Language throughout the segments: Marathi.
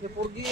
हे पोरगी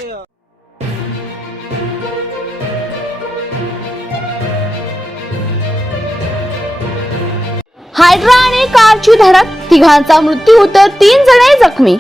हायड्रा आणि कारची धडक तिघांचा मृत्यू तर तीन जण जखमी.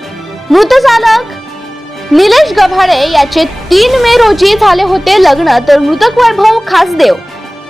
मृत चालक निलेश गव्हाळे याचे तीन मे रोजी झाले होते लग्न तर मृतक वैभव खासदेव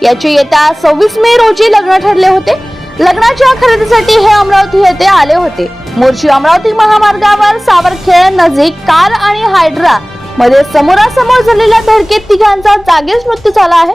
याचे येत्या सव्वीस मे रोजी लग्न ठरले होते. लग्नाच्या खरेदीसाठी हे अमरावती येथे आले होते. मोर्शी अमरावती महामार्गावर सावरखेड नजीक कार आणि हायड्रा मध्ये समोरासमोर झालेल्या धडकेत तिघांचा जागीच मृत्यू झाला आहे.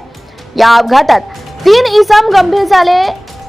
या अपघातात तीन इसम गंभीर झाले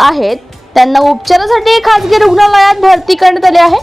आहेत. त्यांना उपचारासाठी खासगी रुग्णालयात भरती करण्यात आले आहे.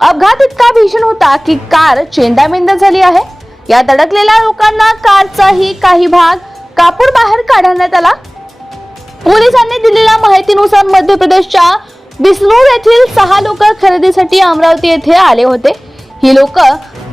अपघात इतका भीषण होता की कार चेंदामेंदा झाली आहे. या अडकलेल्या लोकांना कारचाही काही भाग कापूर बाहेर काढण्यात आला. पोलिसांनी दिलेल्या माहितीनुसार मध्य प्रदेशच्या बिसनूर येथील सहा लोक खरेदीसाठी अमरावती येथे आले होते. ही लोक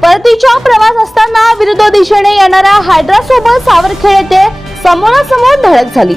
परतीच्या प्रवास असताना विरुद्ध दिशेने येणाऱ्या हायड्रासोबत सावरखेड येथे समोरासमोर धडक झाली.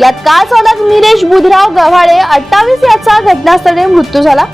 यात कार चालक निलेश बुधराव गव्हाळे अठ्ठावीस याचा घटनास्थळी मृत्यू झाला.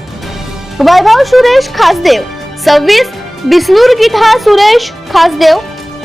वैभव सुरेश खासदेव सव्वीस बिसनूर गीता सुरेश खासदेव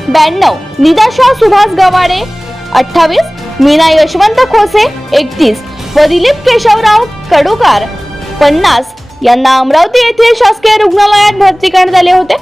ब्याण्णव निदाशा सुभाष गवाडे अठ्ठावीस मीना यशवंत खोसे एकतीस व दिलीप केशवराव कडुकार पन्नास यांना अमरावती येथील शासकीय रुग्णालयात भरती करण्यात आले होते.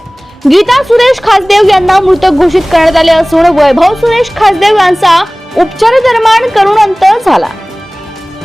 गीता सुरेश खासदेव यांना मृत घोषित करण्यात आले असून वैभव सुरेश खासदेव यांचा उपचार दरम्यान करून अंत झाला.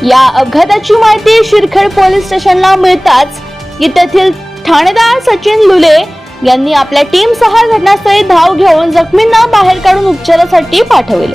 या अपघाताची माहिती शिरखेड पोलीस स्टेशनला मिळताच तेथील ठाणेदार सचिन लुले यांनी आपल्या टीमसह घटनास्थळी धाव घेऊन जखमींना बाहेर काढून उपचारासाठी पाठवले.